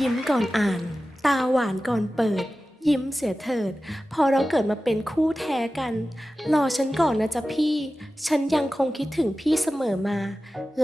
ยิ้มก่อนอ่าน ตาหวานก่อนเปิด ยิ้มเสียเถิด พอเราเกิดมาเป็นคู่แท้กัน รอฉันก่อนนะจ๊ะพี่ ฉันยังคงคิดถึงพี่เสมอมา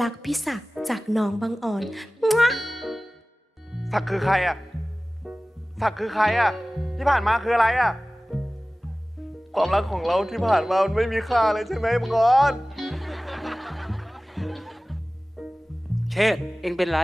รักพี่ศักดิ์จากน้องบางอ่อนมั่วศักดิ์คือใครอะศักดิ์คือใครอะที่ผ่านมาคืออะไรอะความรักของเราที่ผ่านมามันไม่มีค่าเลยใช่ไหมมังกรเชษฐ์เองเป็นไร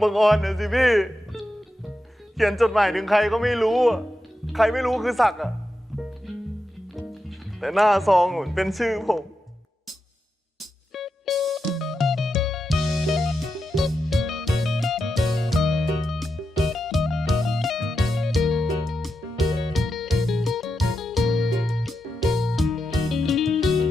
บังออนเนี่ยสิพี่ เขียนจดหมายถึงใครก็ไม่รู้อะใครไม่รู้คือศักดิ์อะแต่หน้าซองมันเป็นชื่อผม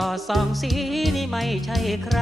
สอดส่องสีนี่ไม่ใช่ใคร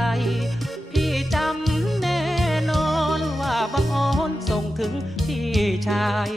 พี่จำแน่นอนว่าบังออนส่งถึงพี่ชาย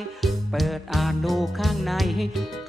เปิดอ่านดูข้างใน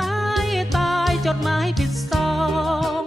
ตายตายจดหมายผิดซอง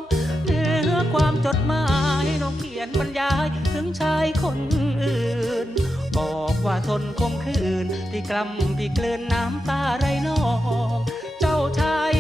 เนื้อความจดหมายน้องเขียนบรรยายถึงชายคนอื่น บอกว่าทนคมคืนพี่กลำพี่เกลือนน้ำตาไรนอง เจ้าชาย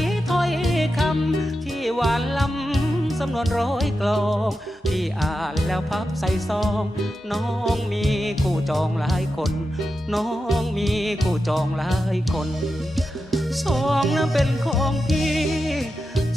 นวนร้อยกลองพี่อ่านแล้วพับใส่ซอง น้องมีคู่จองหลายคน น้องมีคู่จองหลายคนซองนั้นเป็นของพี่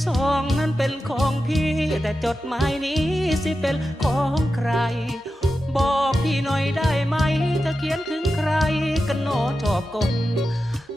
ซองนั้นเป็นของพี่ แต่จดหมายนี้สิเป็นของใคร บอกพี่หน่อยได้ไหมถ้าเขียนถึงใครกันโนชอบกล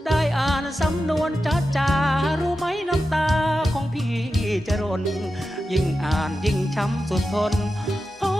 ได้อ่านสำนวนจ้าจารู้ จรนยิ่งอ่านยิ่งช้ำสุดทนโอ้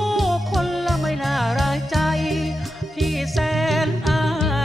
คนละไม่น่าร้ายใจ พี่แสนอะ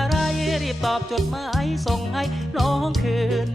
ไรรีบตอบจดหมายส่งให้น้องคืน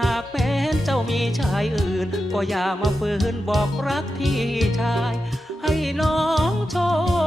หากแม้นเจ้ามีชายอื่น ก็อย่ามาฝืนบอกรักพี่ชาย ให้น้องโช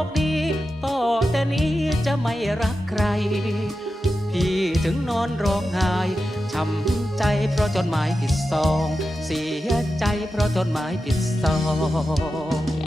คดี ต่อแต่นี้จะไม่รักใคร พี่ถึงนอนร้องไห้ช้ำใจเพราะจดหมายผิดซอง เสียใจเพราะจดหมายผิดซอง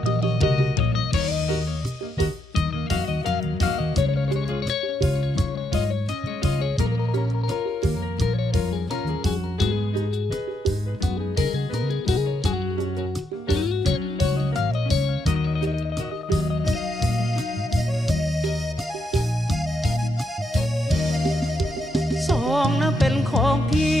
ของพี่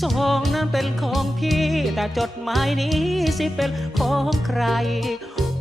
ซองนั้นเป็นของพี่ แต่จดหมายนี้สิเป็นของใคร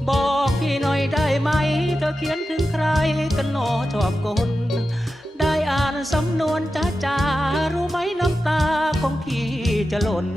บอกพี่หน่อยได้ไหม เธอเขียนถึงใครกันหนอชอบกลได้อ่านสำนวนจ้าจารู้ไหมน้ำตาของพี่จะหล่น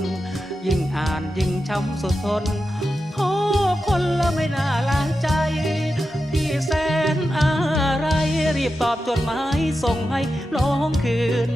ยิ่งอ่านยิ่งช้ำสุดทนโอ้คนละไม่น่าละใจ พี่แสนอะไร รีบตอบจดหมายส่งให้น้องคืน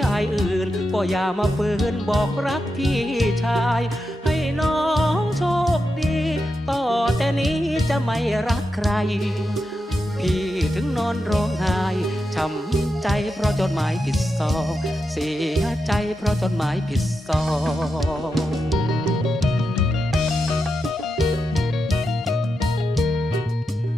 ชายอื่น ก็อย่ามาฝืนบอกรักพี่ชาย ให้น้องโชคดี ต่อแต่นี้จะไม่รักใคร พี่ถึงนอนร้องไห้ช้ำใจเพราะจดหมายผิดซองเสียใจเพราะจดหมายผิดซอง